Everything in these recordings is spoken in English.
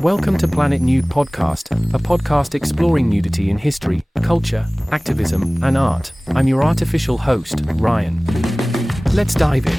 Welcome to Planet Nude Podcast, a podcast exploring nudity in history, culture, activism, and art. I'm your artificial host, Ryan. Let's dive in.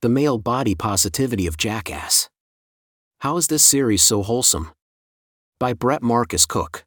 The Male Body Positivity of Jackass. How is this series so wholesome? By Brett Marcus Cook.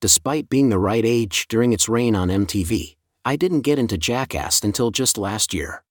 Despite being the right age during its reign on MTV, I didn't get into Jackass until just last year.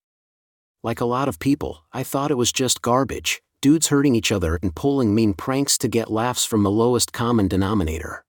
Like a lot of people, I thought it was just garbage, dudes hurting each other and pulling mean pranks to get laughs from the lowest common denominator.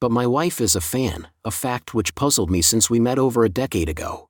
But my wife is a fan, a fact which puzzled me since we met over a decade ago.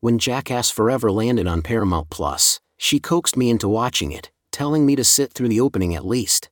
When Jackass Forever landed on Paramount Plus, she coaxed me into watching it, telling me to sit through the opening at least.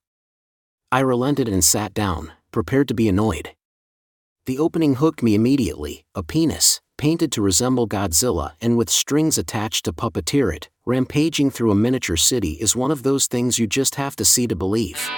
I relented and sat down, prepared to be annoyed. The opening hooked me immediately a penis, painted to resemble Godzilla and with strings attached to puppeteer it, rampaging through a miniature city is one of those things you just have to see to believe.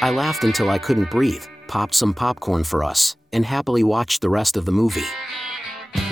I laughed until I couldn't breathe, popped some popcorn for us, and happily watched the rest of the movie.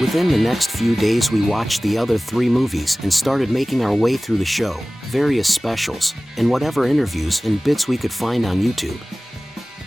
Within the next few days, we watched the other three movies and started making our way through the show, various specials, and whatever interviews and bits we could find on YouTube.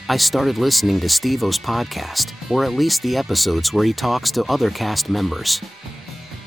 I started listening to Steve-O's podcast, or at least the episodes where he talks to other cast members.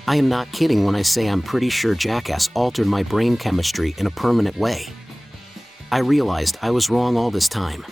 I am not kidding when I say I'm pretty sure Jackass altered my brain chemistry in a permanent way. I realized I was wrong all this time.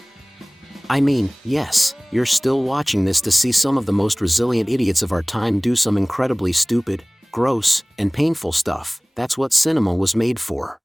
I mean, yes, you're still watching this to see some of the most resilient idiots of our time do some incredibly stupid, gross, and painful stuff. That's what cinema was made for.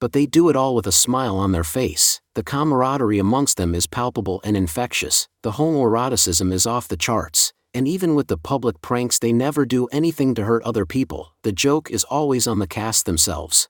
But they do it all with a smile on their face. The camaraderie amongst them is palpable and infectious. The homoeroticism is off the charts. And even with the public pranks, they never do anything to hurt other people. The joke is always on the cast themselves.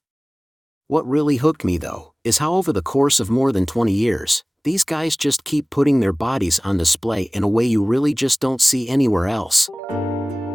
What really hooked me, though, is how over the course of more than 20 years, these guys just keep putting their bodies on display in a way you really just don't see anywhere else.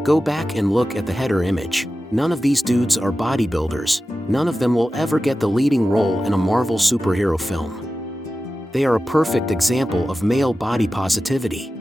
Go back and look at the header image. None of these dudes are bodybuilders, none of them will ever get the leading role in a Marvel superhero film. They are a perfect example of male body positivity.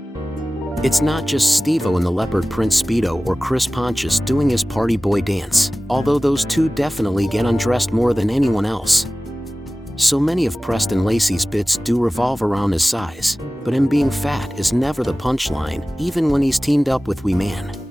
It's not just Steve-O in the leopard print Speedo or Chris Pontius doing his party boy dance, although those two definitely get undressed more than anyone else. So many of Preston Lacy's bits do revolve around his size, but him being fat is never the punchline, even when he's teamed up with Wee Man.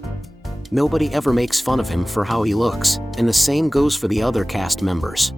Nobody ever makes fun of him for how he looks, and the same goes for the other cast members.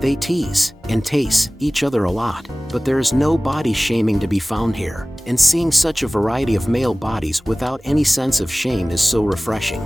They tease and taste each other a lot, but there is no body shaming to be found here, and seeing such a variety of male bodies without any sense of shame is so refreshing.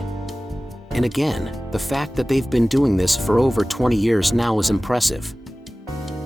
And again, the fact that they've been doing this for over 20 years now is impressive.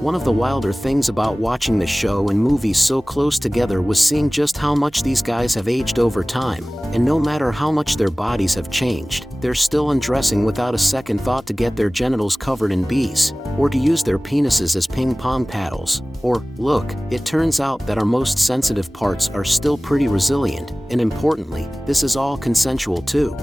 One of the wilder things about watching the show and movies so close together was seeing just how much these guys have aged over time, and no matter how much their bodies have changed, they're still undressing without a second thought to get their genitals covered in bees, or to use their penises as ping pong paddles. Or, look, it turns out that our most sensitive parts are still pretty resilient, and importantly, this is all consensual too.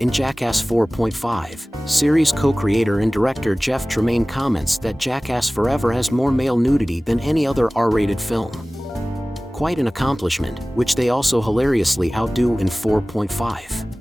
In Jackass 4.5, series co creator and director Jeff Tremaine comments that Jackass Forever has more male nudity than any other R rated film. Quite an accomplishment, which they also hilariously outdo in 4.5.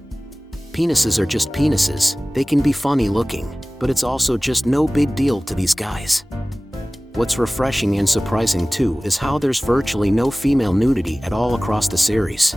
Penises are just penises, they can be funny looking, but it's also just no big deal to these guys. What's refreshing and surprising too is how there's virtually no female nudity at all across the series.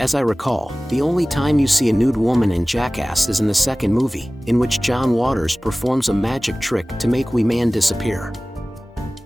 As I recall, the only time you see a nude woman in Jackass is in the second movie, in which John Waters performs a magic trick to make Wee Man disappear.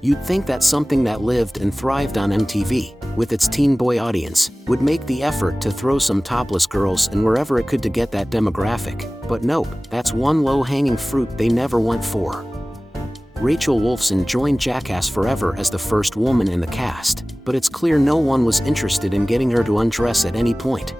You'd think that something that lived and thrived on MTV, with its teen boy audience, would make the effort to throw some topless girls in wherever it could to get that demographic, but nope, that's one low hanging fruit they never went for. Rachel Wolfson joined Jackass Forever as the first woman in the cast, but it's clear no one was interested in getting her to undress at any point.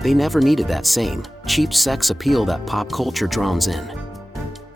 They never needed that same, cheap sex appeal that pop culture drowns in.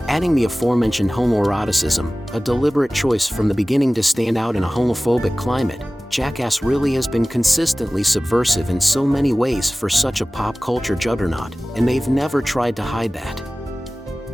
Adding the aforementioned homoeroticism, a deliberate choice from the beginning to stand out in a homophobic climate, Jackass really has been consistently subversive in so many ways for such a pop culture juggernaut, and they've never tried to hide that.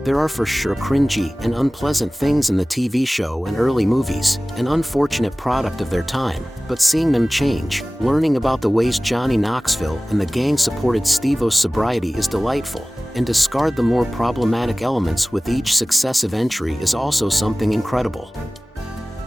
There are for sure cringy and unpleasant things in the TV show and early movies, an unfortunate product of their time, but seeing them change, learning about the ways Johnny Knoxville and the gang supported Steve-O's sobriety is delightful, and discard the more problematic elements with each successive entry is also something incredible.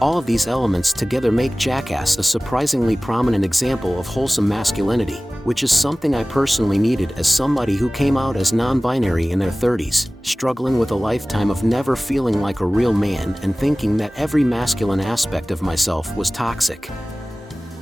All of these elements together make Jackass a surprisingly prominent example of wholesome masculinity, which is something I personally needed as somebody who came out as non binary in their 30s, struggling with a lifetime of never feeling like a real man and thinking that every masculine aspect of myself was toxic.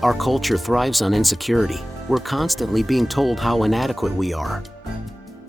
Our culture thrives on insecurity, we're constantly being told how inadequate we are,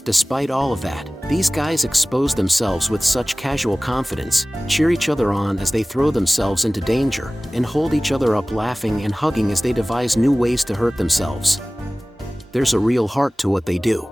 Despite all of that, these guys expose themselves with such casual confidence, cheer each other on as they throw themselves into danger, and hold each other up laughing and hugging as they devise new ways to hurt themselves. There's a real heart to what they do.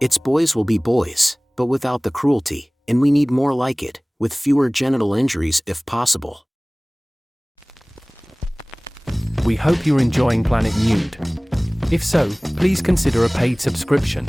It's boys will be boys, but without the cruelty, and we need more like it, with fewer genital injuries if possible. We hope you're enjoying Planet Nude. If so, please consider a paid subscription.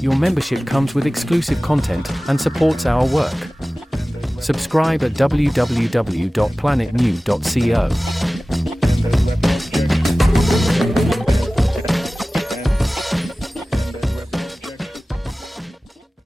Your membership comes with exclusive content and supports our work. Subscribe at www.planetnude.co.